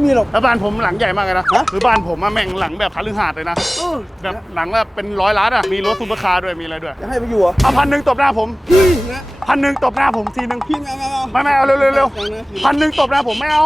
ไม่มีหรอก แล้วบ้านผมหลังใหญ่มากเลยนะฮะ คือบ้านผมอะแม่งหลังแบบคฤหาสน์เลยนะ เออแบบหลังแบบเป็นร้อยล้านอะมีรถซุปเปอร์คาร์ด้วย มีอะไรด้วยจะให้ไปอยู่เหรอเอาพันหนึ่งตบหน้าผมพี่นะพันหนึ่งตบหน้าผมทีหนึ่งพี่ไม่เอา ไม่ไม่เอาเร็วเร็วเร็วเอานะพันหนึ่งตบหน้าผมไม่เอา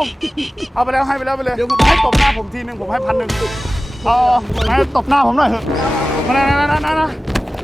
เอาไปแล้วให้ไปแล้วไปเลยเดี๋ยวผม ให้ตบหน้าผมทีหนึ่งผมให้พันหนึ่งเอามาตบหน้าผมหน่อยเถอะมานะนะนะนะนะ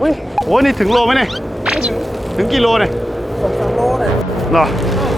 อุ้ยโอ้ยนี่ถึงโลไหมเนี่ยไม่ถึงถึงกิโลเนี่ยสองสามโลเลยเหรอค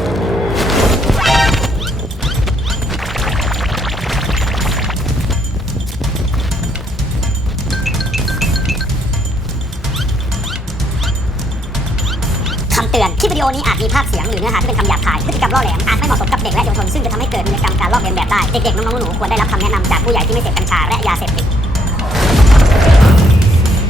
มีภาพเสียงหรือเนื้อหาที่เป็นคำหยาบคาย พฤติกรรมล่อแหลมอาจไม่เหมาะสมกับเด็กและเยาวชนซึ่งจะทำให้เกิดพฤติกรรมการลอกเลียนแบบได้ เด็กๆ น้องๆหนูๆควรได้รับคำแนะนำจากผู้ใหญ่ที่ไม่เสพกัญชาและยาเสพติด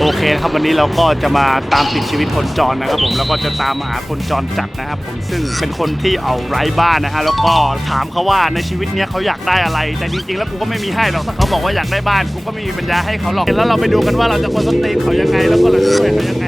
โอเคนะครับวันนี้เราก็จะมาตามติดชีวิตคนจรนะครับผมแล้วก็จะตามหาคนจรจัดนะครับผมซึ่งเป็นคนที่เอาไร้บ้านนะฮะแล้วก็ถามเขาว่าในชีวิตเนี้ยเขาอยากได้อะไร แต่จริงๆแล้วกูก็ไม่มีให้หรอกถ้าเขาบอกว่าอยากได้บ้านกูก็ไม่มีปัญญาให้เขาหรอกแล้วเราไปดูกันว่าเราจะคนสนตีนเขายังไง แล้วก็เราจะช่วยเขายังไง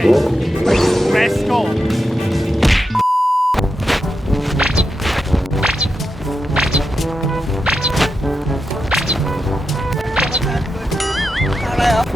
Let's go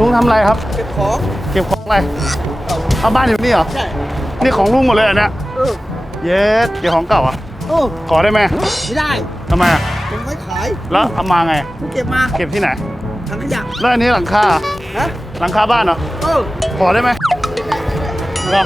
ลุงทำอะไรครับ เก็บของเก็บของอะไรเอาบ้านอยู่นี่เหรอใช่นี่ของลุงหมดเลยเหรอเนี่ยเออเย็ดเก็บของเก่าอะโอ้ขอได้ไหมไม่ได้ทำไมอะผมไม่ขายแล้วเอามาไงผมเก็บมาเก็บที่ไหนถังขยะแล้วอันนี้หลังคาอะฮะหลังคาบ้านเหรอเออขอได้ไหมเหรอ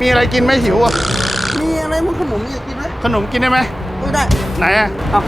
มีอะไรกินไหมหิวอะมีอะไรมึงขนมอยากกินไหมขนมกินได้ไหมไม่ได้ไหนอะ เอา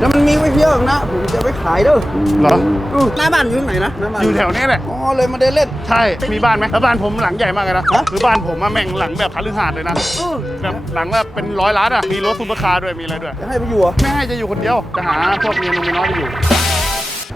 แล้วมันมีไว้เที่ยวนะ ผมจะไปขายเด้อเหรออือหน้าบ้านอยู่ตรงไหนนะหน้าบ้านอยู่แถวนี้แหละ อ๋อเลยมาเดินเล่น ใช่ มีบ้านไหมแล้วบ้านผมหลังใหญ่มากเลยนะฮะ คือบ้านผมอะแม่งหลังแบบคฤหาสน์เลยนะเออแบบหลังแบบเป็นร้อยล้านอะ มีรถซุปเปอร์คาร์ด้วย มีอะไรด้วย จะให้ไปอยู่เหรอไม่ให้จะอยู่คนเดียว จะหาพวกเมียนงเมียน้อยไปอยู่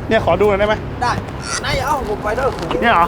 เนี่ยขอดูหน่อยได้ไหมได้นายเอาผมไปเด้อเนี่ยเหรอ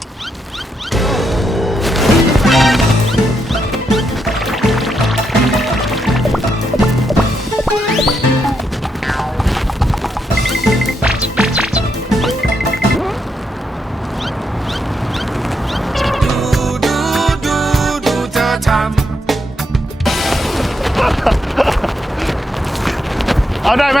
เอาได้ไหม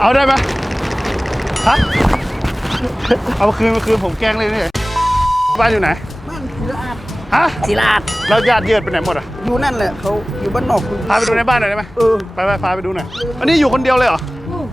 เอาได้ไหมฮะเอามาคืนมาคืนผมแกล้งเลยนี่บ้านอยู่ไหนบ้านศิลาดฮะศิลาดแล้วญาติเยือดไปไหนหมดอะอยู่นั่นแหละเขาอยู่บ้านนอกคุณพาไปดูในบ้านหน่อยได้ไหมเออไปไปพาไปดูหน่อยอันนี้อยู่คนเดียวเลยเหรอ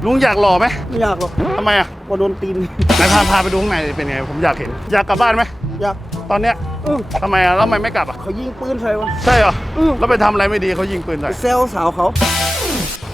ลุงอยากหล่อไหมไม่อยากหรอกทำไมอะกลัวโดนตีนไหนพาพาไปดูข้างในเป็นไงผมอยากเห็นอยากกลับบ้านไหมอยากตอนเนี้ยเออทำไมอะแล้วทำไมไม่กลับอะเขายิงปืนใส่วะใช่เหรออืมแล้วไปทำอะไรไม่ดีเขายิงปืนใส่ไปเซลสาวเขา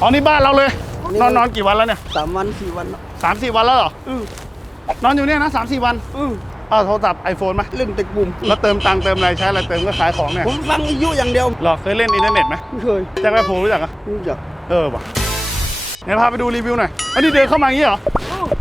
อ๋อนี่บ้านเราเลย นี่ นอนนอนกี่วันแล้วเนี่ยสามวันสี่วันแล้วสามสี่วันแล้วเหรออือนอนอยู่เนี่ยนะสามสี่วันอือเอาโทรศัพท์ไอโฟนมาเล่นแต่กลุ่มแล้วเติมตังค์เติมอะไรใช้อะไรเติมก็ขายของเนี่ยผมฟังอายุอย่างเดียวหรอเคยเล่นอินเทอร์เน็ตไหมไม่เคยแจ็คแม่โพรู้จักอะไม่รู้จักเออว่ะเนี่ยพาไปดูรีวิวหน่อยอันนี้เดินเข้ามาอย่างนี้เหรอ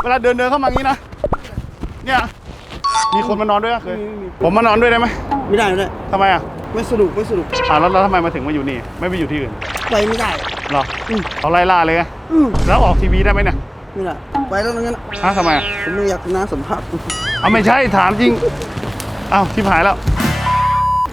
เวลาเดินเดินเข้ามาอย่างนี้นะเนี่ยมีคนมานอนด้วยอะเคย ผมมานอนด้วยได้ไหมไม่ได้ไม่ได้ทำไมอะ ไม่สนุกไม่สนุกอ่าแล้วแล้วทำไมมาถึงมาอยู่นี่ ไม่ไปอยู่ที่อื่นไปไม่ได้หรอเขาไล่ล่าเลยไงอือแล้วออกทีวีได้ไหมเนี่ยไม่ได้ไปแล้วงั้นฮะทำไมอะผมไม่อยากน่าสัมภาษณ์เอาไม่ใช่ถามจริงอ้าวที่หายแล้ว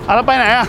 เอาแล้วไปไหนอะ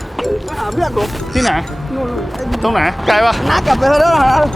มาหาเพื่อนผมที่ไหน นู่นไอ้ตรงไหนไกลปะ น้ากลับไปเถอะนะ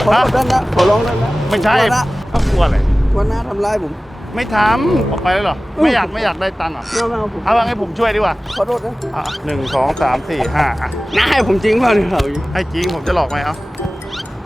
ขอโทษด้านนะขอร้องด้านนะไม่ใช่วันนะก็กลัวอะไรวันน้าทำร้ายผม ไม่ทำออกไปแล้วเหรอ ไม่อยากไม่อยากได้ตังค์เหรอไม่เอาไม่เอาผมเอาว่าให้ผมช่วยดีกว่าขอโทษนะอะหนึ่งสองสามสี่ห้าอะน้าให้ผมจริงเปล่าเนี่ยเราให้จริงผมจะหลอกไหมเอา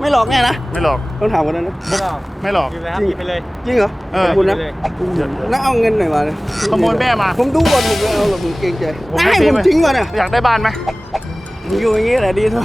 ไม่หลอกแน่นะไม่หลอกต้องถามกันนะนะไม่หลอกจริงจริงเหรอเออ ขอบคุณนะเดี๋ยวน้าเอาเงินหน่อยมาเลยขโมยแม่มา ผมดูก่อนผมไม่เอาหรอกผมเกรงใจผมน้าให้ให้ฟรีผมไหมจริงก่อนเนี่ยอยากได้บ้านไหมผมอยู่อย่างงี้แหละดีเท่า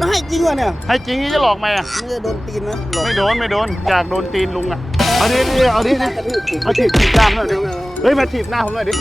น้าให้จริงก่อนเนี่ยให้จริงนี่จะหลอกไหมอะไม่ได้โดนตีนนะหลอกไม่โดนไม่โดนอยากโดนตีนลุงอะ เอาดิดิเอาดิดิกระทืบผมเอาถีบถีบหน้าผมหน่อยดิเฮ้ยมาถีบหน้าผมหน่อยดิ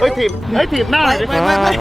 เฮ้ยถีบเฮ้ยถีบหน้าหน่อยดิไม่ไม่ไม่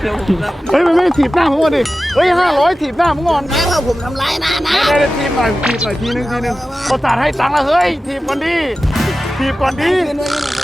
เดี๋ยวผมรับเฮ้ยมันไม่ถีบหน้าผมก่อนดิเฮ้ยห้าร้อยถีบหน้าผมก่อนน้ว่าผมทำร้ายหน้านะไม่ได้ทีมหน่อยทีมหน่อยทีนึงทีนึงประสาทให้ตังค์แล้วเฮ้ยทีบก่อนดิทีบก่อนดิ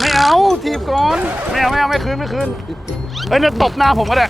ไม่เอาทีบก่อนไม่เอาไม่เอาไม่คืนไม่คืนเฮ้ยเนี่ยตบหน้าผมก็ได้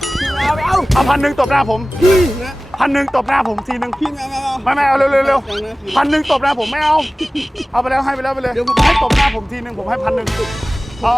เอาเอาไม่เอาเอาพันหนึ่งตบหน้าผมพี่นะพันหนึ่งตบหน้าผมทีหนึ่งพี่ไม่เอาไม่ไม่เอาเร็วเร็วเร็วเอานะพี่พันหนึ่งตบหน้าผมไม่เอา เอาไปแล้วให้ไปแล้วไปเลยเดี๋ยวผมให้ตบหน้าผมทีหนึ่งผมให้พันหนึ่งเอา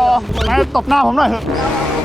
มาตบหน้าผมหน่อยเถอะ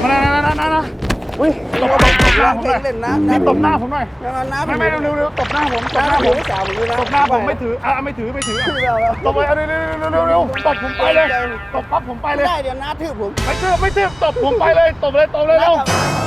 มานะนะนะนะนะ อุ้ยตบตบตบหน้าผมหน่อยเล่นนะนี่ตบหน้าผมหน่อยไม่เอานะไม่ไม่เร็วเร็วเร็วตบหน้าผมตบหน้าน้าผผมมไม่สาวผมเลยนะตบหน้าผมไม่ถืออะไม่ถือไม่ถือไม่เอาแล้วตบไปเอาเร็วเร็วเร็วเร็วเร็วตบผมไปเลยตบปั๊บผมไปเลยได้เดี๋ยวน้าทืบผมไม่เทือบไม่เทือบตบผมไปเลยตบเลยตบเลยเร็ว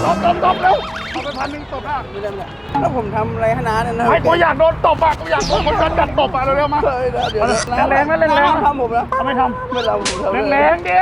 ตบตบตบเร็วเอาไปพันหนึ่งตบหน้าไม่ได้ไม่ได้แล้วผมทำอะไรให้น้าเนี่ยนะไอ้กูอยากโดนตบอะกูอยากโดนคนจัดจัดตบอะเร็วๆมาเฮ้ยเดี๋ยวเอาเลยแรงๆนะแรงๆนะน้าทำผมนะทำไม่ทไม่ทำผมทำำแรงๆดิ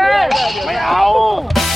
ไม่เอาผมผม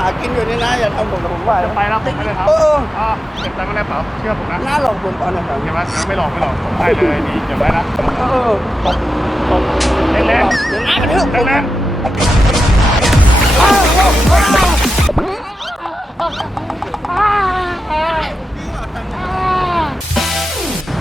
หากินอยู่นี่นะอย่าทำผมนะผมว่าจะไปแล้วผมไม่ได้ทำเอออ่าเก็บตังค์ไม่ได้เปล่าเชื่อผมนะน้าหลอกผมเอาหน่อยครับเก็บไว้ไม่หลอกไม่หลอกผมไปเลยนี่เก็บไว้นะเออตบตบแรงๆแรงเดี๋ยวน้ากระทืบผมแรง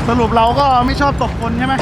สรุปเราก็ไม่ชอบตบคนใช่ไหม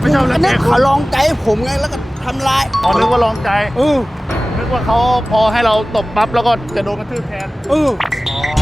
ไม่ชอบอันนี้เตะคนเขาลองใจผมไงแล้วก็ทำลายอ๋อนึกว่าลองใจเออนึ กว่าเขาพอให้เราตบปั๊บแล้วก็จะโดนกระทืบแทนเออ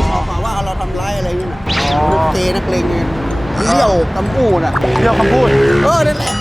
เขาหาว่าเราทำร้ายอะไรนี่นะอ๋อเทนักเลงไงเลี้ยวกำปูน่ะเรียกคำพูด เออ นั่นแหละ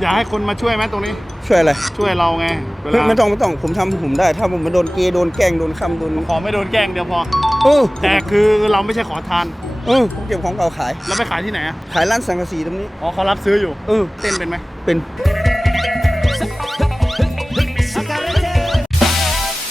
อยากให้คนมาช่วยไหมตรงนี้ ช่วยอะไร ช่วยเราไงเวเฮ้ยลาไม่ต้องไม่ต้องผมทำผมได้ ถ้าผมมาโดนเกย์โดนแกล้งโดนคำโดนขอไม่โดนแกล้งเดียวพอเออแต่คือเราไม่ใช่ขอทานเออผมเก็บของเก่าขาย แล้วไปขายที่ไหนอะขายร้านสังกะสีตรงนี้ อ๋อเขารับซื้ออยู่ เออ เต้นเป็นไหม เป็น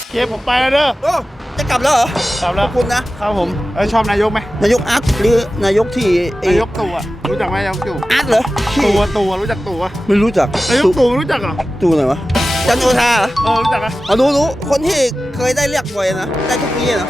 เคผมไปแล้วเด้อ โอ้จะกลับแล้วเหรอกลับขแล้อวบคุณนะ ครับผมเอ้ยชอบนายกไหมนายกอาร์ตหรือนายกที่เอนายกตู่อะรู้จักไหมนายกตู่อาร์ตเหรอชื่อตู่อะตู่อะรู้จักตู่อะไม่รู้จักนายกตู่ไม่รู้จักเหรอตู่ไหนวะ จันโอชาเหรอเออรู้จักอะอ๋อรู้รู้คนที่เคยได้เรียกบ่อยนะ ได้ทุกปีนะ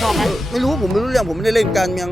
ชอบไหมไม่รู้ผมไม่รู้เรื่องผมไม่ได้เล่นการเมือง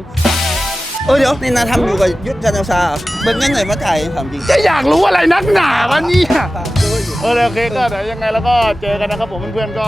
เออเดี๋ยวนี่นาทำอยู่กับยุทธจันทร์โอชาเหรอเบิกเงินไหนมาจ่ายถามจริงจะอยากรู้อะไรนักหนาวะเนี่ย ฝากด้วยอยู่เออโอเคก็เดี๋ยวยังไงแล้วก็เจอกันนะครับผมเพื่อนๆก็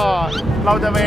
เราจะไป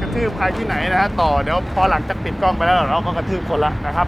กระทืบใครที่ไหนนะฮะต่อเดี๋ยวพอหลังจากปิดกล้องไปแล้วเราก็กระทืบคนละนะครับ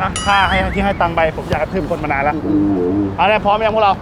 นะค่าให้ที่ให้ตังค์ไปผมอยากกระทืบคนมานานแล้วเอาละพร้อมยังพวกเรา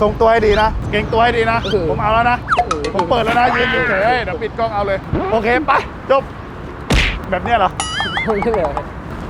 ทรงตัวให้ดีนะ เก่งตัวให้ดีนะ ผมเอาแล้วนะผมเปิดแล้วนะยืนเฉยๆเดี๋ยวปิดกล้องเอาเลย โอเคไปจบแบบเนี้ยเหรอ ก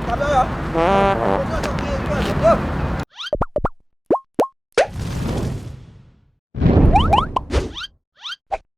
ลับแล้วเหรอ